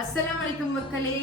அஸ்லாம் வலைக்கும் மக்களே.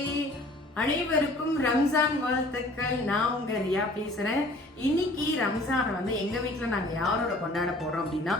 அனைவருக்கும் ரம்ஜான் வாழ்த்துக்கள். நான் உங்க ரியா பேசுறேன். இன்னைக்கு ரம்ஜான் வந்து எங்க வீட்டுல நாங்க யாரோட கொண்டாட போறோம் அப்படின்னா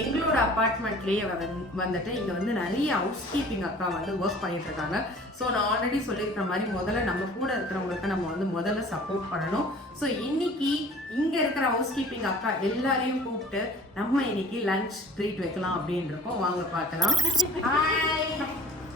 எங்களோட அப்பார்ட்மெண்ட்லேயே வந்துட்டு இங்கே வந்து நிறைய ஹவுஸ் கீப்பிங் அக்கா வந்து ஒர்க் பண்ணிட்டு இருக்காங்க. ஸோ நான் ஆல்ரெடி சொல்லியிருக்கிற மாதிரி முதல்ல நம்ம கூட இருக்கிறவங்களுக்கு நம்ம வந்து முதல்ல சப்போர்ட் பண்ணணும். ஸோ இன்னைக்கு இங்கே இருக்கிற ஹவுஸ் கீப்பிங் அக்கா எல்லாரையும் கூப்பிட்டு நம்ம இன்னைக்கு லஞ்ச் ட்ரீட் வைக்கலாம் அப்படின்னு இருக்கோம். வாங்க பார்க்கலாம்.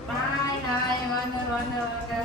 ஹாய் ஹாய் வாங்க வாங்க வாங்க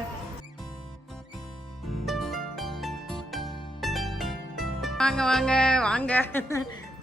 வாங்க வாங்க வாங்க.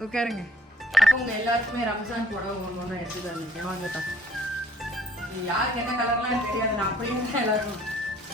உட்காருங்க. அப்போ உங்க எல்லாருக்குமே ரம்ஜான் புடவை ஒன்று ஒன்று எடுத்து தந்தீங்க வாங்க தான் யாருக்கு என்ன கலர்லாம் தெரியாது. நான் அப்படியே எல்லாருக்கும்.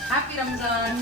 ஹாப்பி ரம்ஜான்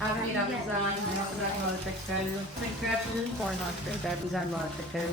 ஹாப்பி ரம்ஜான் ரம்ஜான் வாழ்த்துக்கள். ரம்ஜான் வாழ்த்துக்கள்.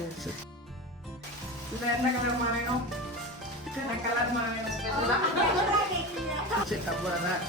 இதுல என்ன கலர் வேணும் என்ன சரி அவ்வளோதான்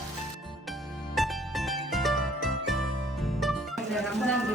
ரம்ஜான்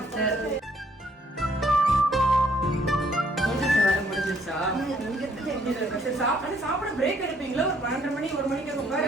சாப்பிட சாப்பிட பிரேக் எடுப்பீங்களா ஒரு மணி ஒரு மணிக்கு உட்கார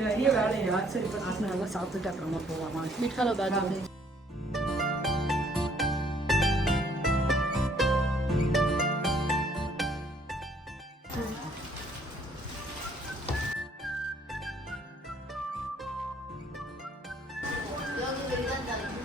வேலையா சரி நல்லா சாப்பிட்டுட்டு அப்புறமா போவாமா Midfield.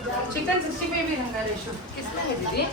चिकन सिक्सटी फाइव भी रंगा रेशो किसमें है दीदी?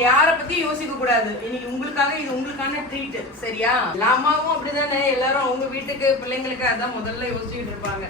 யார பத்தியும் யோசிக்க கூடாது. இன்னைக்கு உங்களுக்காக இது உங்களுக்கான ட்ரீட் சரியா? லாமாவும் அப்படிதானே? எல்லாரும் அவங்க வீட்டுக்கு பிள்ளைங்களுக்கு அதான் முதல்ல யோசிச்சுட்டு இருப்பாங்க.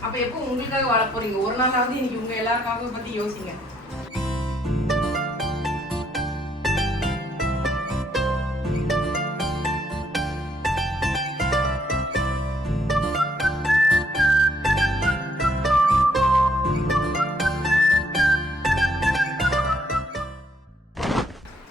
அப்ப எப்போ உங்களுக்காக வாழ போறீங்க? ஒரு நாளாவது இன்னைக்கு உங்க எல்லாருக்காக பத்தி யோசிங்க.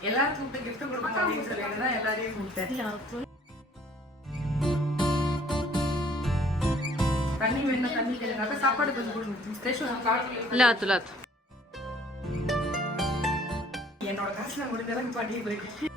எல்லாரும் கிஃப்ட் கொடுக்கணும் அப்படின்னு சொல்லிட்டு எல்லாரையும் கூப்பிட்டேன். தண்ணி வேணும் தண்ணி கேளுங்க. சாப்பாடு கொஞ்சம் என்னோட காசுல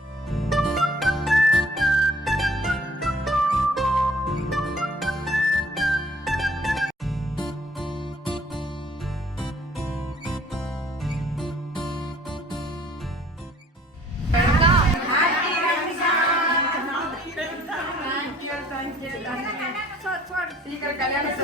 சீக்கிரம் கல்யாணம்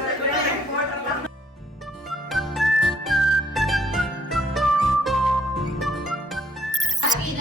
போட்டுடலாம்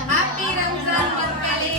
ஹாப்பி ரம்ஜான் மக்களே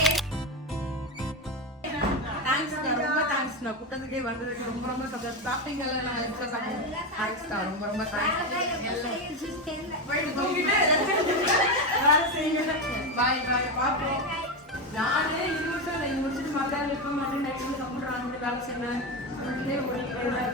தேங்க்ஸ் ரொம்ப தேங்க்ஸ் நான் கூட்டத்துக்கே வந்ததுக்கு ரொம்ப ரொம்ப சந்தோஷம் சாப்பிட்டீங்கல்ல நான் எக்ஸ்ட்ரா சாப்பிட்டேன் தேங்க்ஸ் தான் ரொம்ப ரொம்ப தேங்க்ஸ் பாய் பாய் பார்ப்போம் ആൾക്കാർ ഇപ്പം മണ്ണിണ്ടാക്കുന്നത് കമ്പ്യൂട്ടർ ആണെന്ന് കളിച്ചിരുന്ന വീട്ടിലെ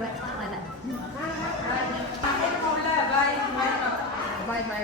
ഭക്ഷണമല്ല ബൈ ബൈ